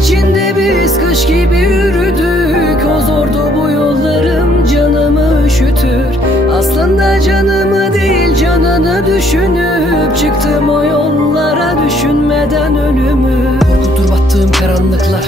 içinde biz kış gibi yürüdük. O zordu bu yollarım canımı üşütür. Aslında canımı değil canını düşünüp Çıktım o yollara düşünmeden ölümü. Korkutur battığım karanlıklar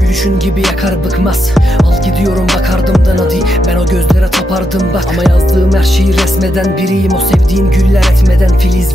Gülüşün gibi yakar bıkmaz. Al gidiyorum bak ardımdan hadi Ben o gözlere tapardım bak. Ama yazdığım her şeyi resmeden biriyim O sevdiğin güller etmeden Filiz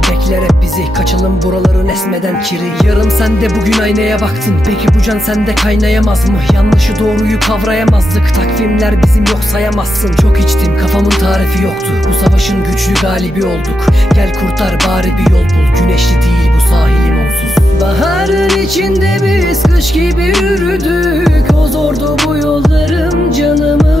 Bizi Kaçalım buraların esmeden kiri. Yarım sen de bugün aynaya baktın. Peki bu can sende kaynayamaz mı? Yanlışı doğruyu kavrayamazdık. Takvimler bizim yok sayamazsın. Çok içtim kafamın tarifi yoktu. Bu savaşın güçlü galibi olduk. Gel kurtar bari bir yol bul. Güneşli değil bu sahilim onsuz Baharın içinde biz kış gibi yürüdük. O zordu bu yollarım canımı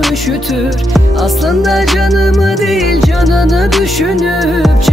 üşütür. Aslında canımı değil canını düşünüp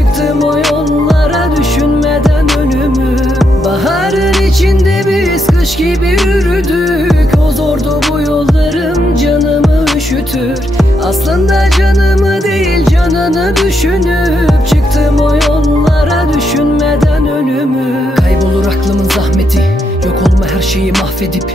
zordu bu yollarım canımı üşütür. Aslında canımı değil canını düşünüp Çıktım o yollara düşünmeden ölümü. Kaybolur aklımın zahmeti Yok olma her şeyi mahvedip.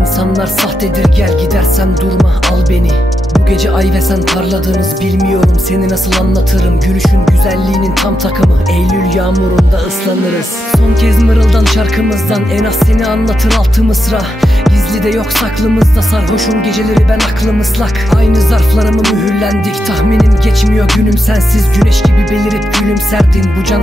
İnsanlar sahtedir gel gidersen durma al beni gece ay ve sen parladığınız bilmiyorum. Seni nasıl anlatırım? Gülüşün güzelliğinin tam takımı. Eylül yağmurunda ıslanırız. Son kez mırıldan şarkımızdan En az seni anlatır altı mısra Gizli de yok saklımızda sarhoşum. Geceleri ben aklım ıslak. Aynı zarflara mı mühürlendik? Tahminim geçmiyor günüm. Sensiz Güneş gibi belirip gülümserdin. Bu can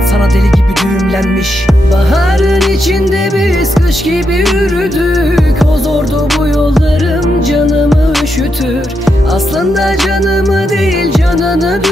sana deli gibi düğümlenmiş. Baharın içinde biz kış gibi yürüdük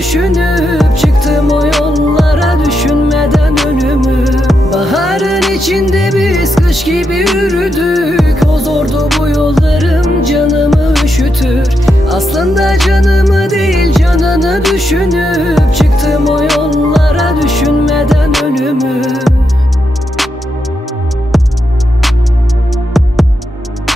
düşünüp Çıktım o yollara düşünmeden ölümü Baharın içinde biz kış gibi yürüdük. O zordu bu yollarım canımı üşütür. Aslında canımı değil canını düşünüp